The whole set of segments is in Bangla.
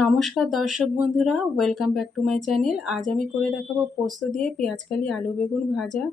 নমস্কার দর্শক বন্ধুরা welcome back to my channel আজ আমি করে দেখাবো পোস্ত দিয়ে পেঁয়াজকালি আলু বেগুন ভাজা।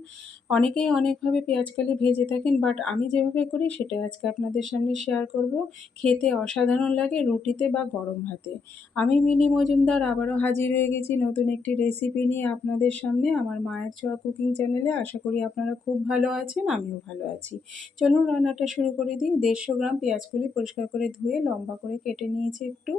অনেকেই অনেকভাবে পেঁয়াজকালি ভেজে থাকেন বাট আমি যেভাবে করি সেটাই আজকে আপনাদের সামনে শেয়ার করব। খেতে অসাধারণ লাগে রুটিতে বা গরম ভাতে। আমি মিনি মজুমদার আবারও হাজির হয়ে গেছি নতুন একটি রেসিপি নিয়ে আপনাদের সামনে আমার মায়ের ছোঁয়া কুকিং চ্যানেলে আশা করি আপনারা খুব ভালো আছেন, আমিও ভালো আছি। চলুন রান্নাটা শুরু করে দিই। দেড়শো গ্রাম পেঁয়াজকলি পরিষ্কার করে ধুয়ে লম্বা করে কেটে নিয়েছি একটু।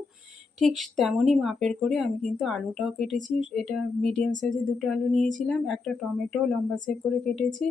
ঠিক তেমনই মাপের করে আমি কিন্তু আলুটাও কেটেছি। এটা মিডিয়াম সাইজে দুটো আলু নিয়েছিলাম, একটা টমেটো লম্বা সেপ করে কেটেছি,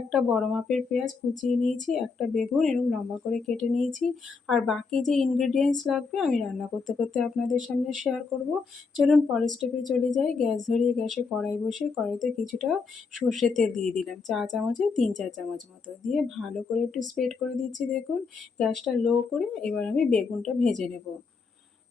একটা বড় মাপের পেঁয়াজ কুচিয়ে নিয়েছি, একটা বেগুন এরকম লম্বা করে কেটে নিয়েছি। আর বাকি যে ইনগ্রেডিয়েন্টস লাগবে আমি রান্না করতে করতে আপনাদের সামনে শেয়ার করব। চলুন পরের স্টেপে চলে যাই। গ্যাস ধরিয়ে গ্যাসে কড়াই বসে কড়াইতে কিছুটা সর্ষে তেল দিয়ে দিলাম। চা চামচে তিন চার চামচ মতো দিয়ে ভালো করে একটু স্প্রেড করে দিচ্ছি দেখুন। গ্যাসটা লো করে এবার আমি বেগুনটা ভেজে নেব।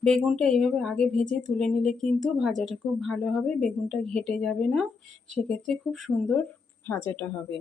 বেগুনটা এইভাবে আগে ভেজে তুলে নিলে কিন্তু ভাজাটা খুব ভালো হবে, বেগুনটা ঘেটে যাবে না। সেক্ষেত্রে খুব সুন্দর ভাজাটা হবে।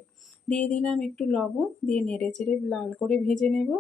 দিয়ে দিলাম একটু লবণ, দিয়ে নেড়ে চেড়ে লাল করে ভেজে নেব।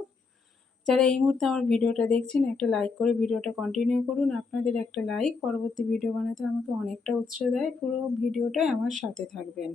যারা এই মুহূর্তে আমার ভিডিওটা দেখছেন, একটা লাইক করে ভিডিওটা কন্টিনিউ করুন। আপনাদের একটা লাইক পরবর্তী ভিডিও বানাতে আমাকে অনেকটা উৎসাহ দেয়। পুরো ভিডিওটাই আমার সাথে থাকবেন।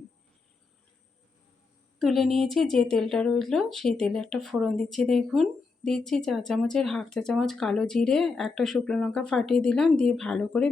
তুলে নিয়েছি যে তেলটা রইল, সেই তেলে একটা ফোড়ন দিচ্ছি দেখুন। দিচ্ছি চা চামচের হাফ চা চামচ কালো জিরে, একটা শুকনো লঙ্কা ফাটিয়ে দিলাম, দিয়ে ভালো করে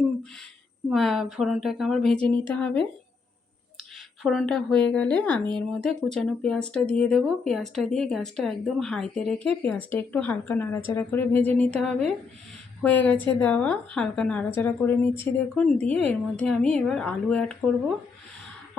ফোড়নটাকে আমার ভেজে নিতে হবে। ফোড়নটা হয়ে গেলে আমি এর মধ্যে কুচানো পেঁয়াজটা দিয়ে দেবো। পেঁয়াজটা দিয়ে গ্যাসটা একদম হাইতে রেখে পেঁয়াজটা একটু হালকা নাড়াচাড়া করে ভেজে নিতে হবে। হয়ে গেছে দেওয়া, হালকা নাড়াচাড়া করে নিচ্ছি দেখুন, দিয়ে এর মধ্যে আমি এবার আলু অ্যাড করব।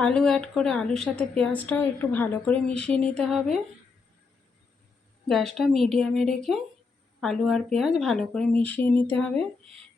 আলু অ্যাড করে আলুর সাথে পেঁয়াজটাও একটু ভালো করে মিশিয়ে নিতে হবে। গ্যাসটা মিডিয়ামে রেখে আলু আর পেঁয়াজ ভালো করে মিশিয়ে নিতে হবে।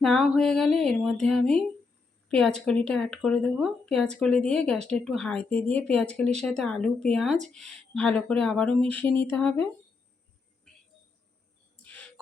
নাও হয়ে গেলে এর মধ্যে আমি পেঁয়াজ কলিটা অ্যাড করে দেবো। পেঁয়াজ কলি দিয়ে গ্যাসটা একটু হাইতে দিয়ে পেঁয়াজ কলির সাথে আলু, পেঁয়াজ ভালো করে আবারও মিশিয়ে নিতে হবে।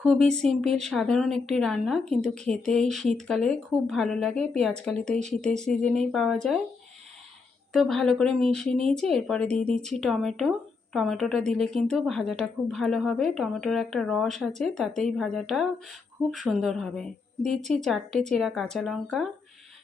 খুবই সিম্পল সাধারণ একটি রান্না, কিন্তু খেতে এই শীতকালে খুব ভালো লাগে। পেঁয়াজকালি তো এই শীতের সিজনেই পাওয়া যায়। তো ভালো করে মিশিয়ে নিয়েছি, এরপরে দিয়ে দিচ্ছি টমেটো। টমেটোটা দিলে কিন্তু ভাজাটা খুব ভালো হবে। টমেটোর একটা রস আছে, তাতেই ভাজাটা খুব সুন্দর হবে। দিচ্ছি চারটে চেরা কাঁচা লঙ্কা,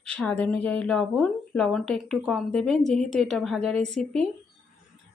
স্বাদ অনুযায়ী লবণ। লবণটা একটু কম দেবেন, যেহেতু এটা ভাজা রেসিপি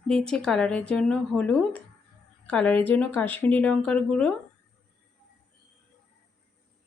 দিচ্ছি কালারের জন্য হলুদ, কালারের জন্য কাশ্মীরি লঙ্কার গুঁড়ো।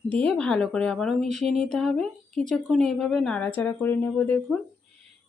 দিয়ে ভালো করে আবারও মিশিয়ে নিতে হবে। কিছুক্ষণ এইভাবে নাড়াচাড়া করে নেব, দেখুন।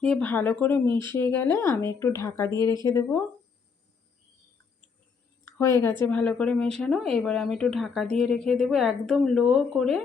দিয়ে ভালো করে মিশিয়ে গেলে আমি একটু ঢাকা দিয়ে রেখে দেবো। হয়ে গেছে ভালো করে মেশানো। এবার আমি একটু ঢাকা দিয়ে রেখে দেবো। একদম লো করে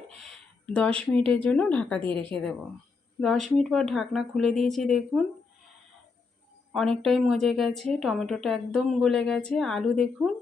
দশ মিনিটের জন্য ঢাকা দিয়ে রেখে দেবো। দশ মিনিট পর ঢাকনা খুলে দিয়েছি, দেখুন। অনেকটাই মজে গেছে, টমেটোটা একদম গলে গেছে, আলু দেখুন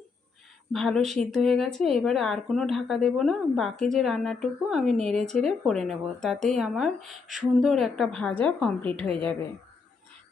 ভালো সিদ্ধ হয়ে গেছে। এবারে আর কোনো ঢাকা দেব না, বাকি যে রান্নাটুকু আমি নেড়ে চেড়ে করে নেব। তাতেই আমার সুন্দর একটা ভাজা কমপ্লিট হয়ে যাবে।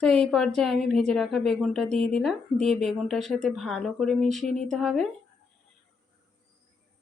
তো এই পর্যায়ে আমি ভেজে রাখা বেগুনটা দিয়ে দিলাম। দিয়ে বেগুনটার সাথে ভালো করে মিশিয়ে নিতে হবে।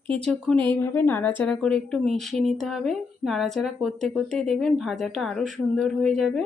কিছুক্ষণ এইভাবে নাড়াচাড়া করে একটু মিশিয়ে নিতে হবে। নাড়াচাড়া করতে করতেই দেখবেন ভাজাটা আরও সুন্দর হয়ে যাবে।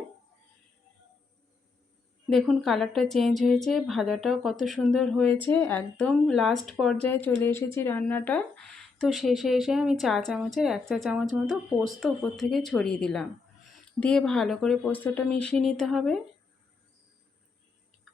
দেখুন কালারটা চেঞ্জ হয়েছে, ভাজাটাও কত সুন্দর হয়েছে। একদম লাস্ট পর্যায়ে চলে এসেছি রান্নাটা। তো শেষে এসে আমি চা চামচের এক চা চামচ মতো পোস্ত উপর থেকে ছড়িয়ে দিলাম। দিয়ে ভালো করে পোস্তটা মিশিয়ে নিতে হবে।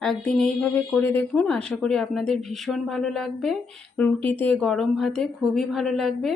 একদিন এইভাবে করে দেখুন, আশা করি আপনাদের ভীষণ ভালো লাগবে। রুটিতে, গরম ভাতে খুবই ভালো লাগবে।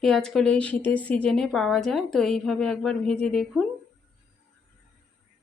পেঁয়াজ কলে এই শীতের সিজনে পাওয়া যায়, তো এইভাবে একবার ভেজে দেখুন।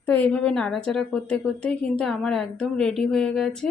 তো এইভাবে নাড়াচাড়া করতে করতে কিন্তু আমার একদম রেডি হয়ে গেছে।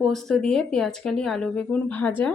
পোস্ত দিয়ে পেঁয়াজকালি আলু বেগুন ভাজা।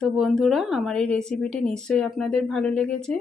তো বন্ধুরা, আমার এই রেসিপিটি নিশ্চয়ই আপনাদের ভালো লেগেছে।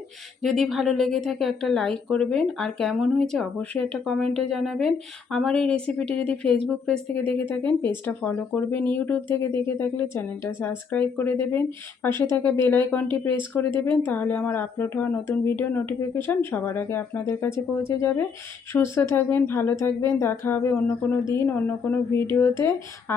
যদি ভালো লেগে থাকে একটা লাইক করবেন, আর কেমন হয়েছে অবশ্যই একটা কমেন্টে জানাবেন। আমার এই রেসিপিটি যদি ফেসবুক পেজ থেকে দেখে থাকেন পেজটা ফলো করবেন। ইউটিউব থেকে দেখে থাকলে চ্যানেলটা সাবস্ক্রাইব করে দেবেন। পাশে থাকা বেল আইকনটি প্রেস করে দেবেন, তাহলে আমার আপলোড হওয়া নতুন ভিডিও নোটিফিকেশান সবার আগে আপনাদের কাছে পৌঁছে যাবে। সুস্থ থাকবেন, ভালো থাকবেন, দেখা হবে অন্য কোনো দিন, অন্য কোনো ভিডিওতে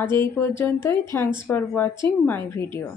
আজ এই পর্যন্তই। Thanks for watching my video